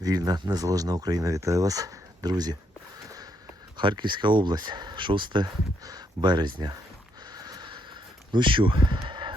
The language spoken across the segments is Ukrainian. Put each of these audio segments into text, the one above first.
вільна незалежна Україна вітаю вас, друзі. Харківська область, 6 березня. Ну що,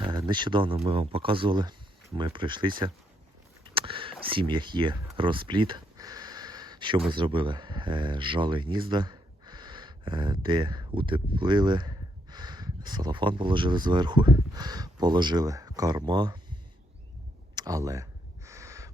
е, нещодавно ми вам показували, ми пройшлися. В сім'ях є розпліт. Що ми зробили? Е, Жали гнізда, е, де утеплили, салафан положили зверху, положили карма, але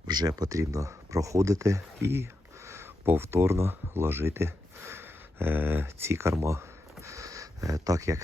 вже потрібно проходити і повторно ложити е, ці карма. Е, так як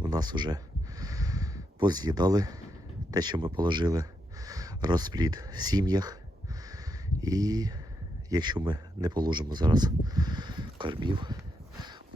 у нас вже поз'їдали те, що ми положили, розпліт в сім'ях. І якщо ми не положимо зараз кармів,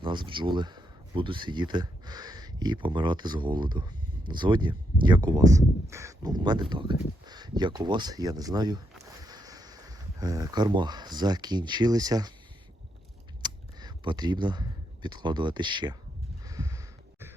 у нас бджоли будуть сидіти і помирати з голоду. Згодні, як у вас. Ну, в мене так. Як у вас, я не знаю. Е, Карма закінчилися. Потрібно підкладувати ще.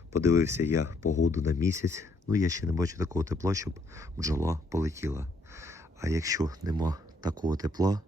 Подивився я погоду на місяць. Ну, я ще не бачу такого тепла, щоб бджола полетіла. А якщо нема такого тепла,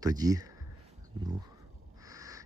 тоді, ну,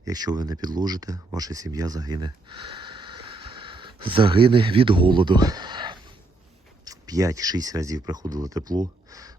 якщо ви не підложите, ваша сім'я загине. Загине від голоду. 5-6 разів приходило тепло,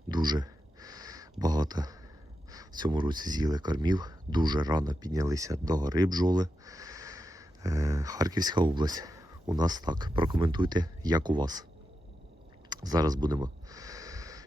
дуже багато в цьому році з'їли кормів, дуже рано піднялися до гори бджоли. Е, Харківська область. У нас так. Прокоментуйте, як у вас. Зараз будемо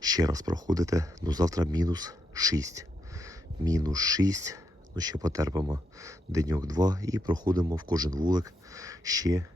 ще раз проходити. Ну, завтра мінус 6. Мінус 6. Ну, ще потерпимо деньок 2 і проходимо в кожен вулик. Ще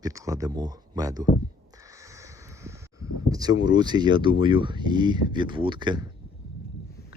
підкладемо меду. В цьому році, я думаю, і відводки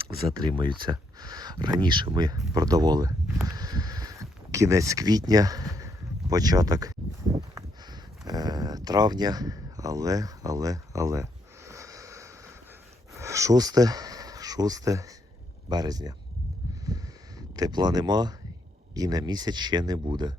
затримаються. Раніше ми продавали кінець квітня, початок е, травня, але, але, але. 6, 6 березня. Тепла нема і на місяць ще не буде.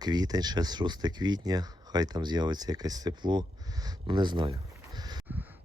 Квітень, ще 6 квітня, хай там з'явиться якесь тепло. Ну не знаю.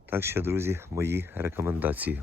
Так що, друзі, мої рекомендації.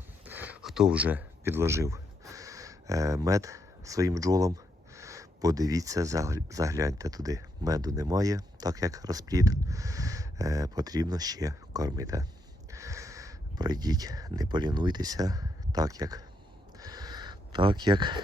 Хто вже підложив е, мед своїм бджолам, подивіться, загляньте туди. Меду немає, так як розплід. Е, потрібно ще кормити. Пройдіть, не полінуйтеся, так як, так як,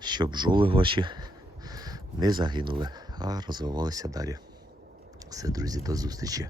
щоб бджоли ваші не загинули, а розвивалися далі. Все, друзі, до зустрічі.